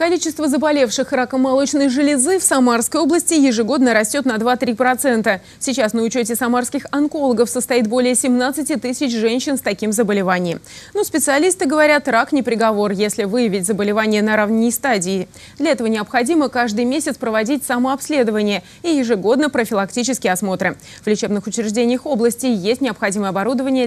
Количество заболевших раком молочной железы в Самарской области ежегодно растет на 2-3%. Сейчас на учете самарских онкологов состоит более 17 тысяч женщин с таким заболеванием. Но специалисты говорят, рак не приговор, если выявить заболевание на ранней стадии. Для этого необходимо каждый месяц проводить самообследование и ежегодно профилактические осмотры. В лечебных учреждениях области есть необходимое оборудование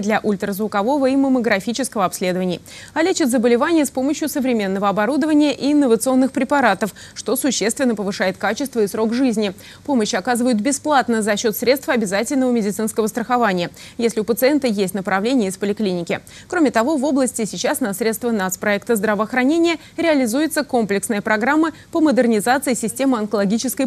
для ультразвукового и маммографического обследований. А лечат заболевания с помощью современного оборудования и инновационных инновационных препаратов, что существенно повышает качество и срок жизни. Помощь оказывают бесплатно за счет средств обязательного медицинского страхования, если у пациента есть направление из поликлиники. Кроме того, в области сейчас на средства нацпроекта здравоохранения реализуется комплексная программа по модернизации системы онкологической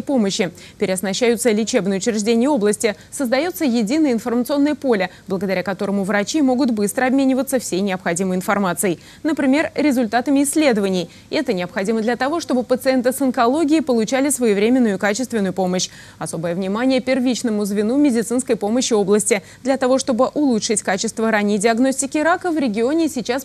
помощи. Переоснащаются лечебные учреждения области, создается единое информационное поле, благодаря которому врачи могут быстро обмениваться всей необходимой информацией. Например, результатами исследований. Это необходимо для для того, чтобы пациенты с онкологией получали своевременную и качественную помощь. Особое внимание первичному звену медицинской помощи области. Для того, чтобы улучшить качество ранней диагностики рака, в регионе сейчас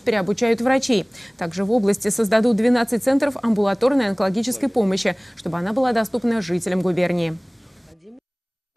переобучают врачей. Также в области создадут 12 центров амбулаторной онкологической помощи, чтобы она была доступна жителям губернии.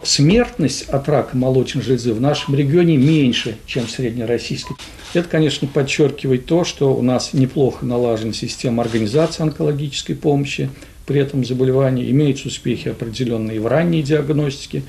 Смертность от рака молочной железы в нашем регионе меньше, чем в среднероссийской. Это, конечно, подчеркивает то, что у нас неплохо налажена система организации онкологической помощи при этом заболевании, имеются успехи определенные в ранней диагностике.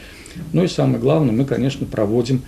Ну и самое главное, мы, конечно, проводим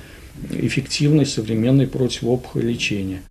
эффективное современное противоопухоль лечение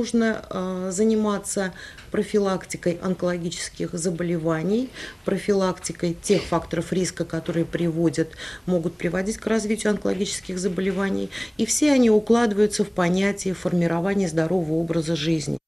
нужно э, заниматься профилактикой онкологических заболеваний, профилактикой тех факторов риска, которые приводят, могут приводить к развитию онкологических заболеваний. И все они укладываются в понятие формирования здорового образа жизни.